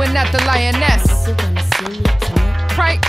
going at the lioness. Right?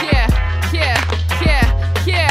Yeah, yeah, yeah, yeah.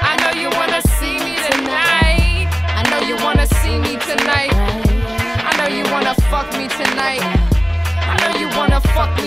I know you wanna see me tonight. I know you wanna see me tonight. I know you wanna fuck me tonight.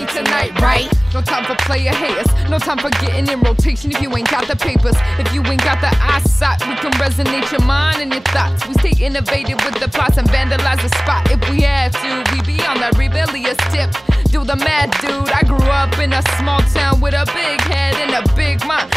Tonight, right? No time for player haters, no time for getting in rotation if you ain't got the papers. If you ain't got the eyesight, we can resonate your mind and your thoughts. We stay innovative with the plots and vandalize the spot if we have to. We be on that rebellious tip. Do the mad dude. I grew up in a small town with a big head and a.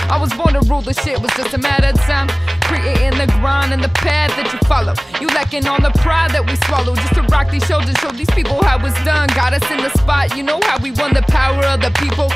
I was born to rule the shit, was just a matter of time. Creating the grind and the path that you follow. You lacking on the pride that we swallow. Just to rock these shoulders, show these people how it's done. Got us in the spot, you know how we won the power of the people.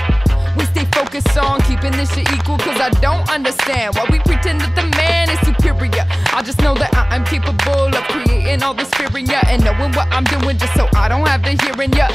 We stay focused on keeping this shit equal, cause I don't understand why we pretend that the man is superior. I just know that I- I'm capable of creating all this fear in ya and knowing what I'm doing just so I don't have to hearing ya.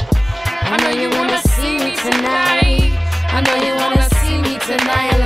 I know you wanna see me tonight. I know you wanna see me tonight,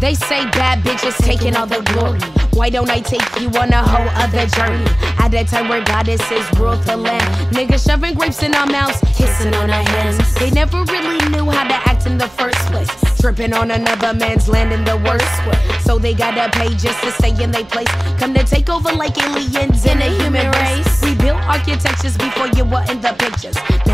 They say bad bitches taking all the glory. Why don't I take you on a whole other journey? At that time where goddesses ruled the land. Niggas shoving grapes in our mouths, kissing on our hands. They never really knew how to act in the first place. Tripping on another man's land in the worst way. So they gotta pay just to stay in their place. Come to take over like aliens in a human race. We built architectures before you were in the pictures.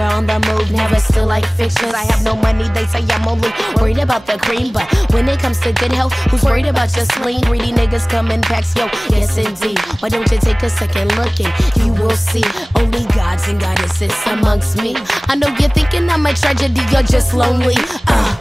We're on the move, never still like fixtures. I have no money, they say I'm only worried about the cream. But when it comes to good health, who's worried about your spleen? Greedy niggas come in packs, yo, yes indeed. Why don't you take a second look and you will see only gods and goddesses amongst me. I know you're thinking I'm a tragedy, you're just lonely. Uh.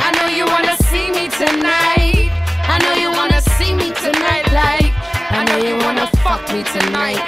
I know you wanna see me tonight. I know you wanna see me tonight, like I know you wanna fuck me tonight.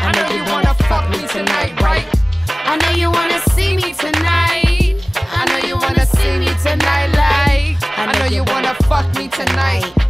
I know you wanna fuck me tonight, right? I know you wanna see me tonight. I know you wanna see me tonight, like I know you wanna fuck me tonight.